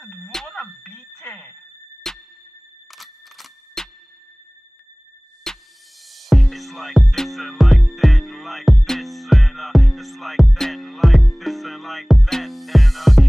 had won and beaten. It's like this and like that and like this and uh, it's like that and like this and like that and uh.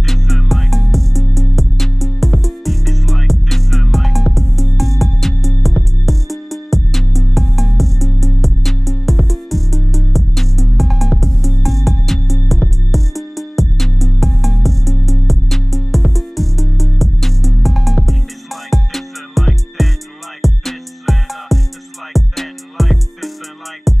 like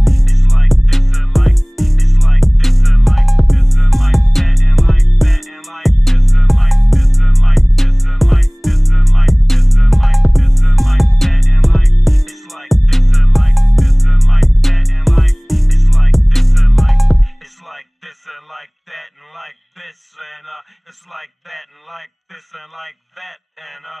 this and uh, it's like that and like this and like that and uh